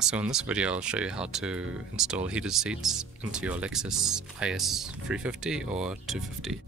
So in this video I'll show you how to install heated seats into your Lexus IS 350 or 250.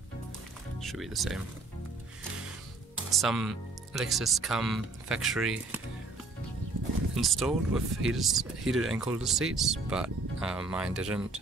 Should be the same. Some Lexus come factory installed with heated, heated and cooled seats, but uh, mine didn't.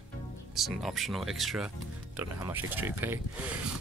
It's an optional extra. Don't know how much extra you pay.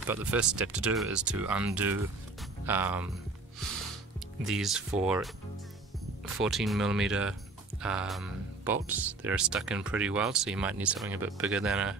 But the first step to do is to undo um, these four 14 millimeter um, bolts. They're stuck in pretty well, so you might need something a bit bigger than a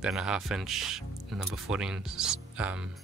than a half inch number 14 um,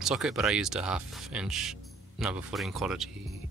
socket. But I used a half inch number 14 quality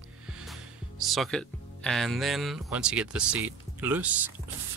socket. And then once you get the seat loose,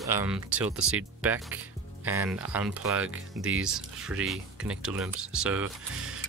um, tilt the seat back and unplug these three connector looms. So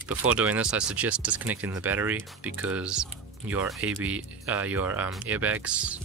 before doing this, I suggest disconnecting the battery because your AB, uh, your um, airbags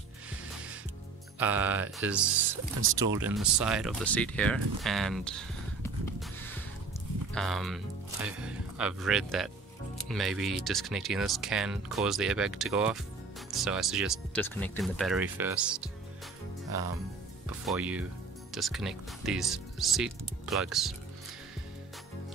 uh, is installed in the side of the seat here, and um, I, I've read that maybe disconnecting this can cause the airbag to go off. So I suggest disconnecting the battery first um, before you disconnect these seat plugs.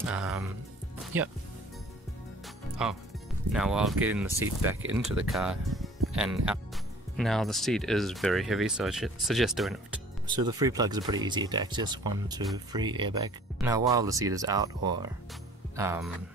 Um, yep. Oh, now while getting the seat back into the car and out. Now the seat is very heavy, so I suggest doing it. So the free plugs are pretty easy to access. One, two, three, airbag. Now while the seat is out, or um,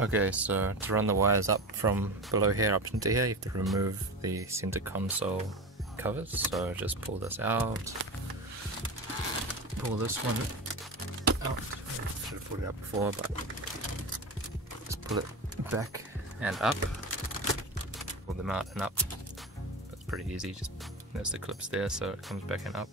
okay, so to run the wires up from below here up into here, you have to remove the center console covers. So just pull this out. Pull this one out. Should have pulled it out before, but just pull it back and up. Pull them out and up. Pretty easy. Just there's the clips there, so it comes back and up.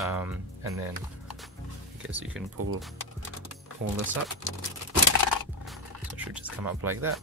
Um, and then I guess you can pull pull this up. So it should just come up like that.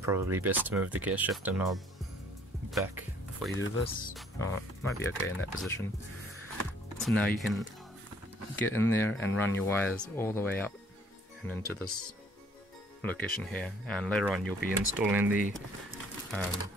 Probably best to move the gear shifter knob back before you do this. Oh, it might be okay in that position. So now you can get in there and run your wires all the way up and into this location here and later on you'll be installing the um,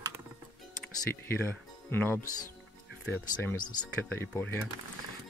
seat heater knobs if they're the same as this kit that you bought here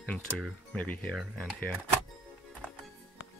into maybe here and here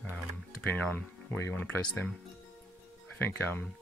um, depending on where you want to place them I think um,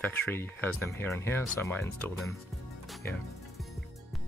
factory has them here and here so I might install them here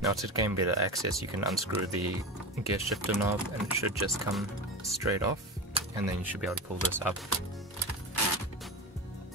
now to gain better access you can unscrew the gear shifter knob and it should just come straight off and then you should be able to pull this up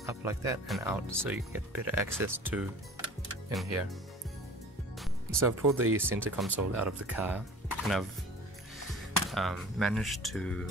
up like that and out so you get better access to in here. So I've pulled the center console out of the car and I've um, managed to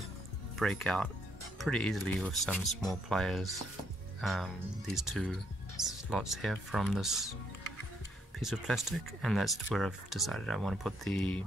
break out pretty easily with some small pliers um, these two slots here from this piece of plastic and that's where I've decided I want to put the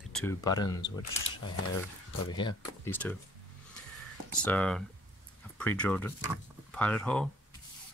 the two buttons which I have over here, these two. So I've pre-drilled pilot hole,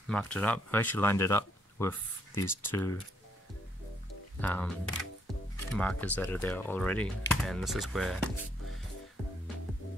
marked it up. I've actually lined it up with these two um, markers that are there already, and this is where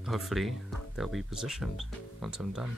hopefully they'll be positioned once I'm done.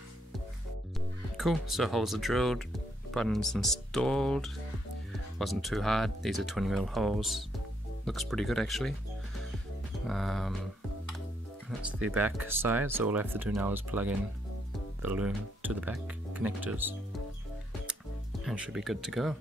Cool, so holes are drilled, buttons installed. Wasn't too hard. These are 20 mil holes. Looks pretty good actually. Um, that's the back side, so all I have to do now is plug in the loom to the back connectors and should be good to go.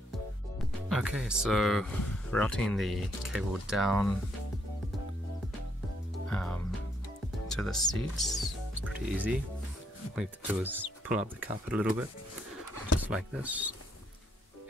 Okay, so routing the cable down um, to the seats is pretty easy. All we have to do is pull up the carpet a little bit, just like this,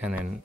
and then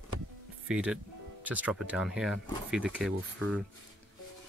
feed it, just drop it down here, feed the cable through,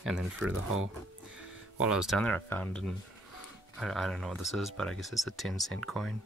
and then through the hole. While I was down there I found an I, I don't know what this is, but I guess it's a 10 cent coin.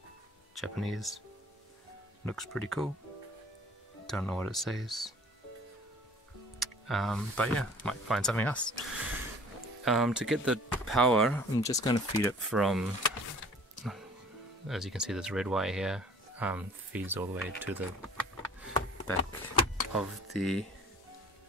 Japanese. Looks pretty cool. Don't know what it says. Um, but yeah, might find something else. Um, to get the power, I'm just going to feed it from, as you can see this red wire here, um, feeds all the way to the back of the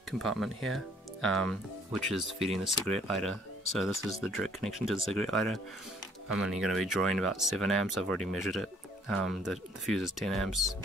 compartment here, um, which is feeding the cigarette lighter so this is the direct connection to the cigarette lighter. I'm only going to be drawing about 7 amps, I've already measured it. Um, the, the, fuse is 10 amps.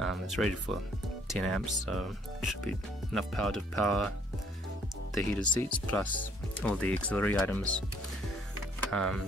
Um, it's rated for 10 amps, so it should be enough power to power the heated seats plus all the auxiliary items, um,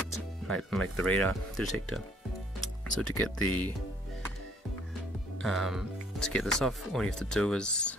like, like the radar detector. So to get the um, to get this off, all you have to do is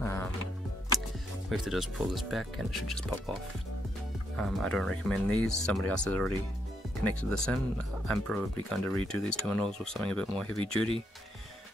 um, we have to just pull this back and it should just pop off. Um, I don't recommend these, somebody else has already connected this in. I'm probably going to redo these terminals with something a bit more heavy duty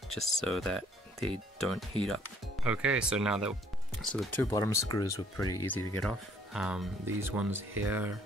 just so that they don't heat up. Okay, so now that so the two bottom screws were pretty easy to get off. Um, these ones here,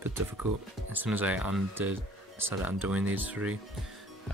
a bit difficult. As soon as I undid, started undoing these three,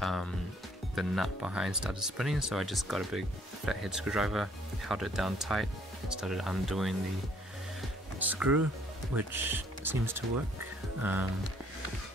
um, the nut behind started spinning, so I just got a big flathead screwdriver, held it down tight, started undoing the screw, which seems to work. Um,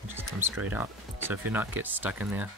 just comes straight out. So if your nut gets stuck in there,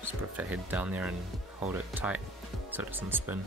just put a flathead down there and hold it tight so it doesn't spin.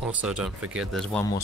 Also don't forget there's one more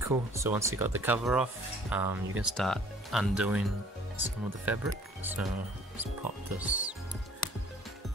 cool. So once you got the cover off um, you can start undoing some of the fabric. So just pop this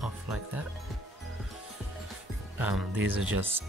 off like that. Um, these are just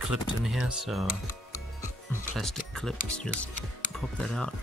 clipped in here so plastic clips just pop that out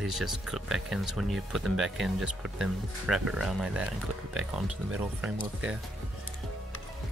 these just clip back in so when you put them back in just put them wrap it around like that and clip it back onto the metal framework there.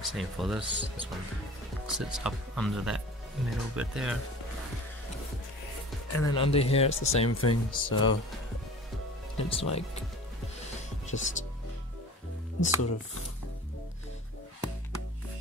Same for this. This one sits up under that middle bit there. And then under here it's the same thing. So it's like just sort of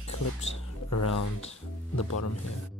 clipped around the bottom here.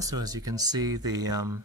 So as you can see the um,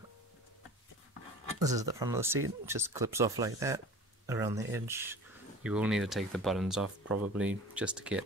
this is the front of the seat just clips off like that around the edge. You will need to take the buttons off probably just to get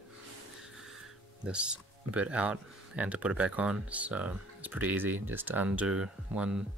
this bit out and to put it back on. So it's pretty easy. Just undo one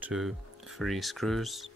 two three screws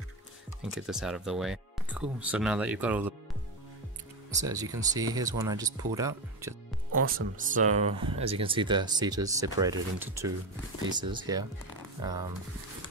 and get this out of the way. Cool. So now that you've got all the so as you can see here's one I just pulled out. Just awesome. So as you can see the seat is separated into two pieces here. Um,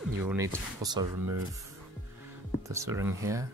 you will need to also remove this ring here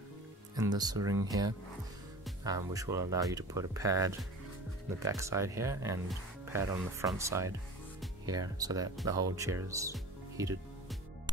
and this ring here um, which will allow you to put a pad on the back side here and pad on the front side here so that the whole chair is heated.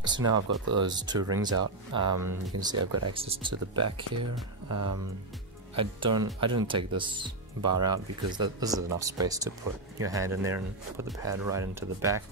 So now I've got those two rings out. Um, you can see I've got access to the back here. Um, I don't I didn't take this bar out because this is enough space to put your hand in there and put the pad right into the back.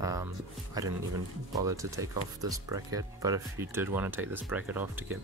Um, I didn't even bother to take off this bracket, but if you did want to take this bracket off to get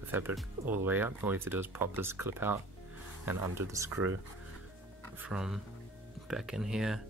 the fabric all the way up, all you have to do is pop this clip out and undo the screw from back in here.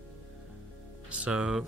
So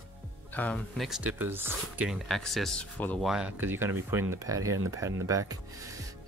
um, next step is getting access for the wire because you're going to be putting the pad here and the pad in the back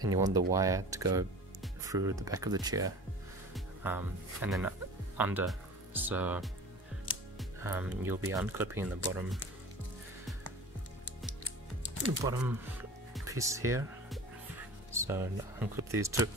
and you want the wire to go through the back of the chair um, and then under so um, you'll be unclipping the bottom the bottom piece here. So unclip these two.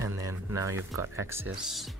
And then now you've got access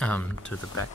um, to the back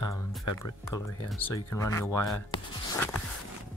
um, fabric pillow here. So you can run your wire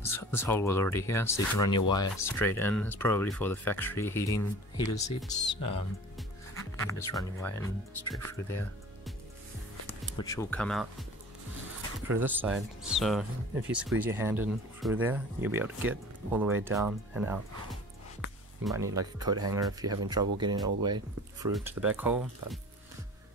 this, this, hole was already here so you can run your wire straight in. It's probably for the factory heating heater seats. Um, just run your in straight through there which will come out through this side so if you squeeze your hand in through there you'll be able to get all the way down and out you might need like a coat hanger if you're having trouble getting it all the way through to the back hole, but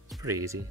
it's pretty easy.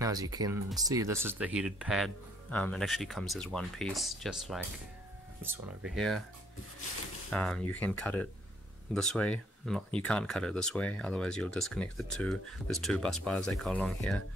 Now as you can see, this is the heated pad. Um, it actually comes as one piece, just like this one over here. Um, you can cut it this way. Not, you can't cut it this way, otherwise you'll disconnect the two. There's two bus bars that go along here.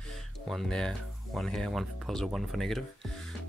One there, one here, one for positive, one for negative.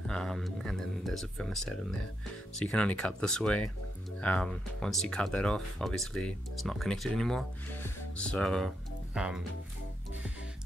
Um, and then there's a thermostat in there. So you can only cut this way um, once you cut that off, obviously it's not connected anymore. So um,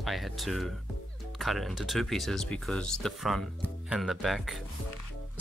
I had to cut it into two pieces because the front and the back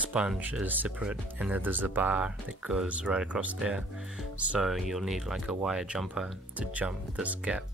sponge is separate and then there's a bar that goes right across there so you'll need like a wire jumper to jump this gap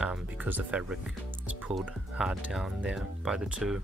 um, because the fabric is pulled hard down there by the two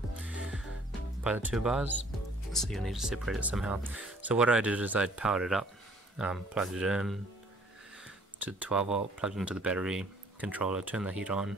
by the two bars so you'll need to separate it somehow. So what I did is I powered it up, um, plugged it in, to 12 volt, plugged into the battery controller, turn the heat on,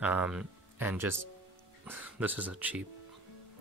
um, and just this is a cheap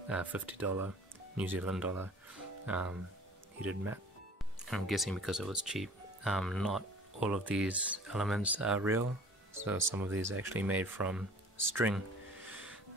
uh, $50 New Zealand dollar um, heated mat. I'm guessing because it was cheap. Um, not all of these elements are real, so some of these are actually made from string.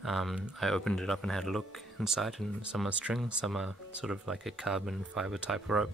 Um, I opened it up and had a look inside, and some are string, some are sort of like a carbon fiber type rope.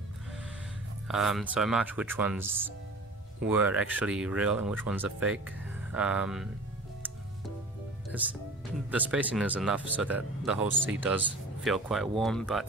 Um, so I marked which ones were actually real and which ones are fake. Um, the spacing is enough so that the whole seat does feel quite warm, but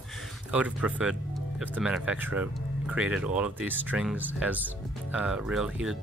I would have preferred if the manufacturer created all of these strings as uh, real heated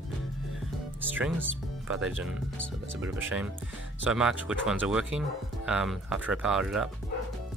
strings, but they didn't, so that's a bit of a shame. So I marked which ones are working um, after I powered it up,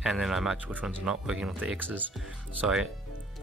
and then I marked which ones are not working with the X's. So I,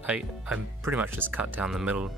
I, I pretty much just cut down the middle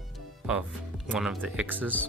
of one of the X's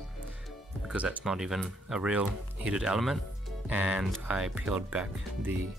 because that's not even a real heated element and I peeled back the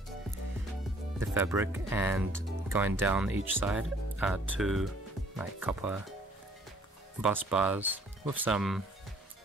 the fabric and going down each side uh, two like copper bus bars with some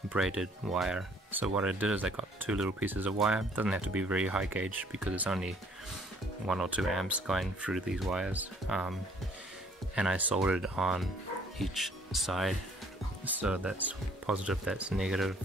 braided wire. So what I did is I got two little pieces of wire. Doesn't have to be very high gauge because it's only one or two amps going through these wires. Um, and I soldered on each side. So that's positive, that's negative.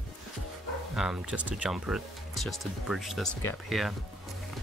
Um, just to jumper it, just to bridge this gap here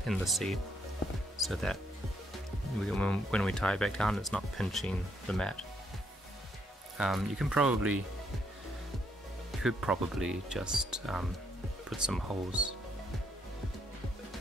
in the seat so that when we tie it back down it's not pinching the mat. Um, you can probably, you could probably just um, put some holes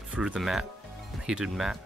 through the mat, heated mat,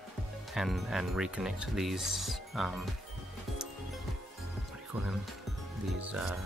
and, and reconnect these, um, what do you call them, these uh,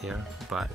here, but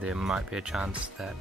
there might be a chance that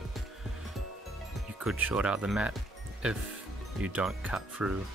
you could short out the mat if you don't cut through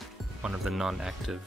one of the non-active.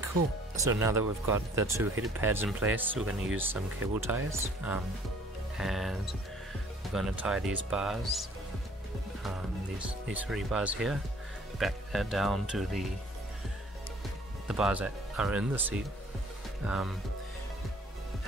Cool. So now that we've got the two heated pads in place, we're going to use some cable ties. Um, and we're going to tie these bars, um, these, these three bars here, back uh, down to the, the bars that are in the seat. Um,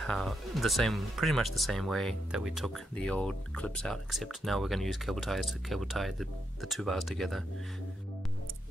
how the same, pretty much the same way that we took the old clips out, except now we're going to use cable ties to cable tie the, the two bars together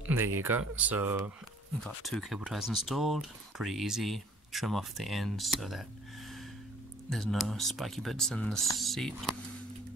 there you go. So I've got two cable ties installed. Pretty easy. Trim off the ends so that there's no spiky bits in the seat.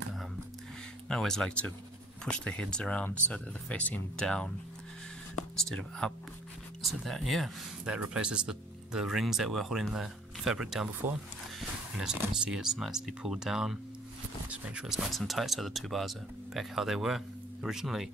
Um, I always like to push the heads around so that they're facing down instead of up. So that, yeah, that replaces the, the rings that were holding the fabric down before. And as you can see, it's nicely pulled down. Just make sure it's nice and tight so the two bars are back how they were originally.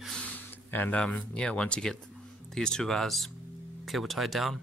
And um, yeah, once you get these two bars cable tied down,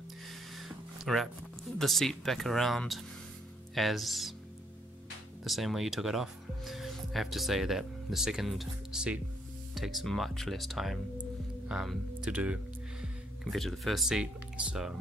wrap the seat back around as the same way you took it off. I have to say that the second seat takes much less time um, to do compared to the first seat. So,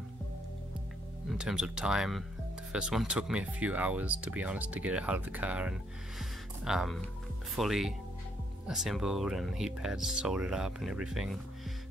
in terms of time, the first one took me a few hours to be honest to get it out of the car and um, fully assembled and heat pads soldered up and everything.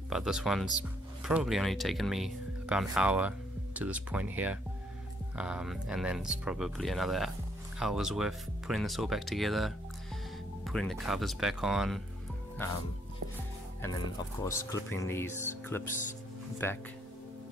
But this one's probably only taken me about an hour to this point here. Um, and then it's probably another hour's worth putting this all back together, putting the covers back on, um, and then of course clipping these clips back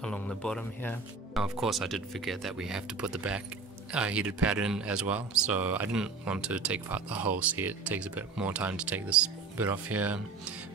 along the bottom here. Now of course I did forget that we have to put the back uh, heated pad in as well, so I didn't want to take apart the whole seat. It takes a bit more time to take this bit off here.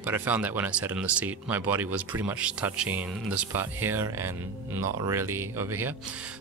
But I found that when I sat in the seat, my body was pretty much touching this part here and not really over here.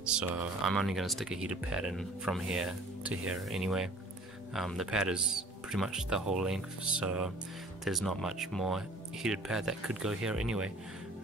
So I'm only going to stick a heated pad in from here to here anyway. Um, the pad is pretty much the whole length, so there's not much more heated pad that could go here anyway.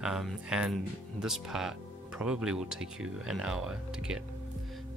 Um, and this part probably will take you an hour to get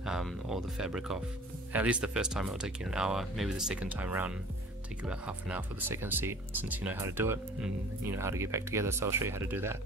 um, all the fabric off. At least the first time it'll take you an hour, maybe the second time around take you about half an hour for the second seat since you know how to do it and you know how to get back together so I'll show you how to do that.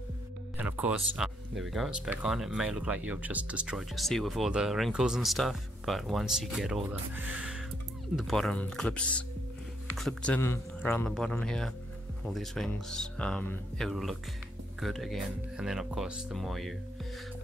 And of course, um, there we go, it's back on. It may look like you've just destroyed your seat with all the wrinkles and stuff, but once you get all the the bottom clips clipped in around the bottom here, all these things, um, it will look good again. And then of course, the more you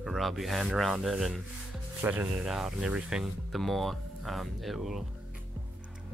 rub your hand around it and flatten it out and everything, the more um, it will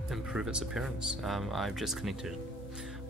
improve its appearance. Um, I've just connected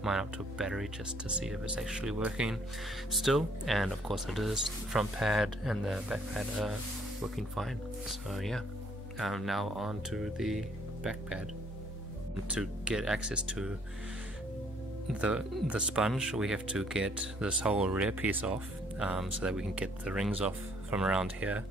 mine up to a battery just to see if it's actually working still. And of course it is. The front pad and the back pad are working fine. So yeah. Um, now on to the back pad. To get access to the the sponge we have to get this whole rear piece off um, so that we can get the rings off from around here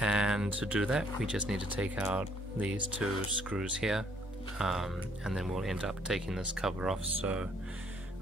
and to do that we just need to take out these two screws here. Um, and then we'll end up taking this cover off. So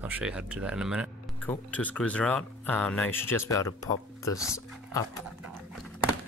I'll show you how to do that in a minute. Cool. Two screws are out. Um, now you should just be able to pop this up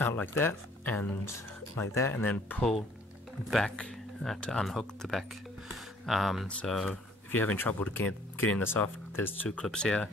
out like that and like that and then pull back uh, to unhook the back. Um, so if you're having trouble to get getting this off there's two clips here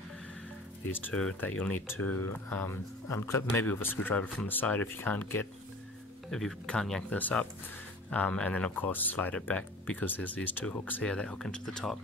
these two that you'll need to um, unclip maybe with a screwdriver from the side if you can't get if you can't yank this up. Um, and then of course slide it back because there's these two hooks here that hook into the top.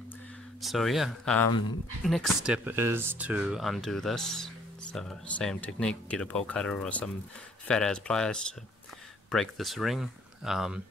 So yeah um, next step is to undo this. So same technique get a bolt cutter or some fat ass pliers to break this ring. Um,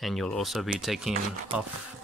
and you'll also be taking off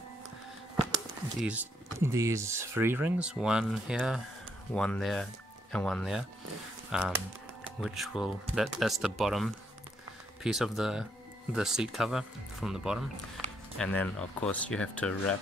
these these three rings one here one there and one there um, which will that that's the bottom piece of the the seat cover from the bottom. And then of course you have to wrap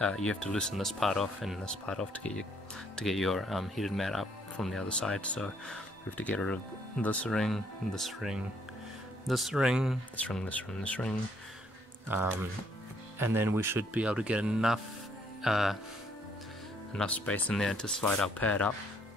uh, you have to loosen this part off and this part off to get your to get your um, heated mat up from the other side. So we have to get rid of this ring this ring this ring this ring this ring this ring. Um, and then we should be able to get enough uh, enough space in there to slide our pad up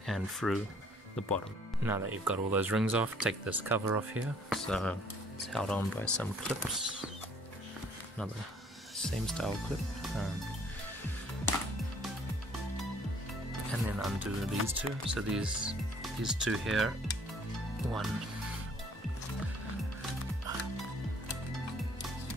and through the bottom now that you've got all those rings off take this cover off here so it's held on by some clips. Another same style clip. Um, and then undo these two. So these these two here, one.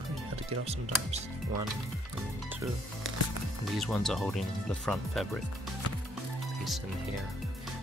Pretty hard to get off sometimes. One and two. These ones are holding the front fabric piece in here,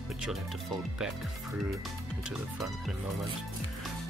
which you'll have to fold back through into the front in a moment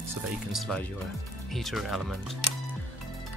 so that you can slide your heater element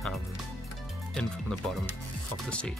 um, in from the bottom of the seat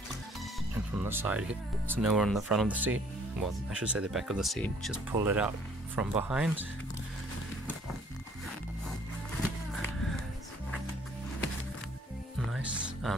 and from the side here. So now we're on the front of the seat, well I should say the back of the seat, just pull it out from behind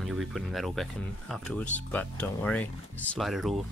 you'll be putting that all back in afterwards but don't worry slide it all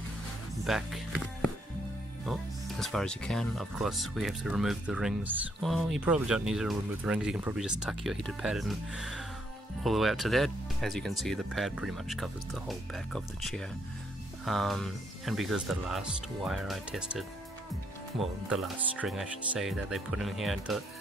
back as far as you can. Of course, we have to remove the rings. Well, you probably don't need to remove the rings. You can probably just tuck your heated pad in all the way up to there. As you can see, the pad pretty much covers the whole back of the chair. Um, and because the last wire I tested, well, the last string I should say that they put in here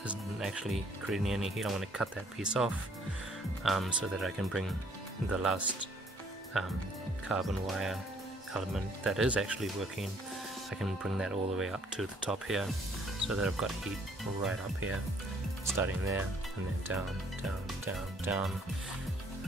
isn't actually creating any heat, I want to cut that piece off um, so that I can bring the last um, carbon wire element that is actually working. I can bring that all the way up to the top here so that I've got heat right up here starting there and then down down down down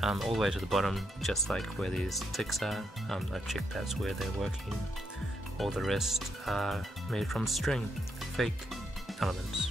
um, all the way to the bottom just like where these ticks are. Um, I've checked that's where they're working. All the rest are made from string fake elements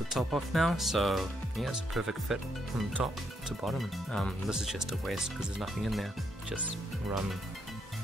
the top off now so yeah it's a perfect fit from top to bottom um, this is just a waste because there's nothing in there just run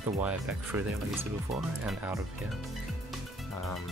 the wire back through there like I said before and out of here. Um,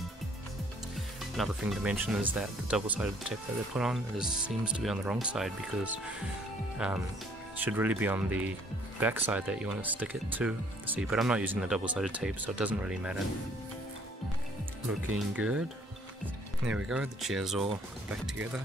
another thing to mention is that the double-sided tape that they put on is, seems to be on the wrong side because um, it should really be on the back side that you want to stick it to. See, but I'm not using the double-sided tape so it doesn't really matter. Looking good. There we go, the chair's all back together,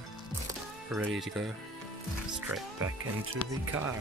ready to go straight back into the car.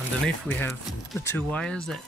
Underneath we have the two wires that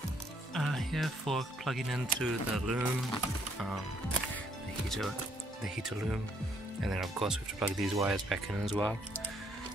are here for plugging into the loom, um, the heater, the heater loom, and then of course we have to plug these wires back in as well.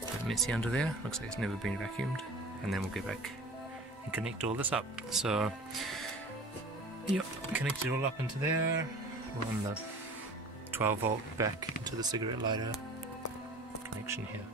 A bit messy under there, looks like it's never been vacuumed, and then we'll get back and connect all this up. So, yep, connect it all up into there, run the 12 volt back into the cigarette lighter connection here.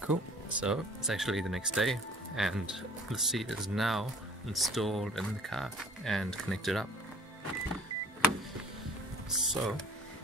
Cool. So it's actually the next day and the seat is now installed in the car and connected up. So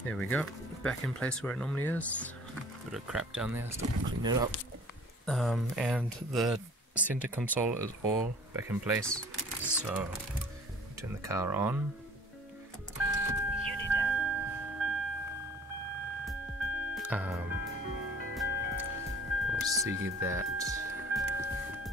there we go, back in place where it normally is. Bit of crap down there, still clean it up. Um, and the center console is all back in place. So turn the car on. Um, we'll see that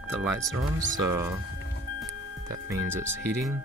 the lights are on, so that means it's heating